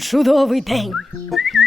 Чудовий день,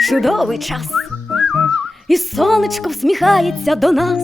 чудовий час, і сонечко всміхається до нас,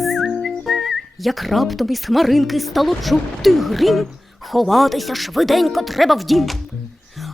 як раптом із хмаринки стало чути грім, ховатися швиденько треба в дім.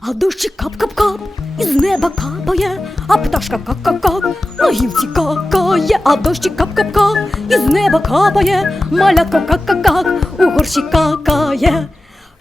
А дощі кап-кап-кап, із неба капає, а пташка как-как-как, на гілці какає, а дощі кап-кап-кап, із неба капає, малятко как-как-как, у горщі какає.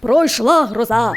Пройшла гроза,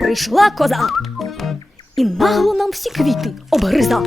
прийшла коза, і нагло нам всі квіти обгриза.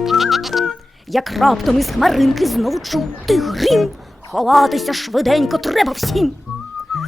Як раптом із хмаринки знову чути грім, ховатися швиденько треба всім.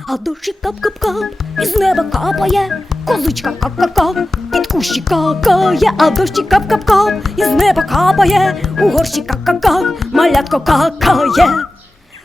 А дощі кап-кап-кап, із неба капає, козичка кап-кап-кап, під кущі какає, а дощі кап-кап-кап, із неба капає, у горщі как-как-как, малятко какає.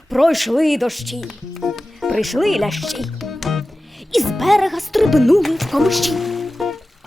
Пройшли дощі, прийшли лящі, із берега стрибнули в комищі.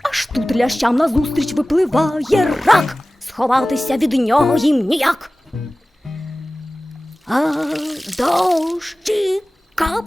Аж тут лящам назустріч випливає рак, сховатися від нього їм ніяк. А дощі кап,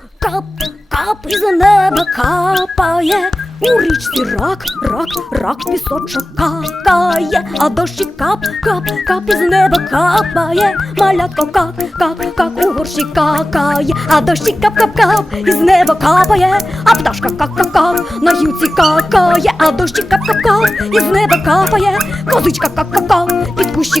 кап, кап із неба капає. У річці рак, рак, рак пісочок какає, а дощі кап, кап, кап із неба капає, малятко как, как, как у горщі какає, а дощі кап, кап, кап із неба капає, а пташка как, как, как на гілці какає, а дощі кап, кап, кап із неба капає, козичка как, как, как кущі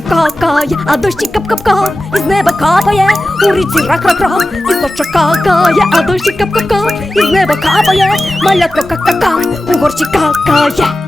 какає, а дощі кап, кап, кап із неба капає, у ріці рак, рак, рак, пісочок какає, а дощі кап, кап, кап із неба капає, малятко как, как, как у горщі какає.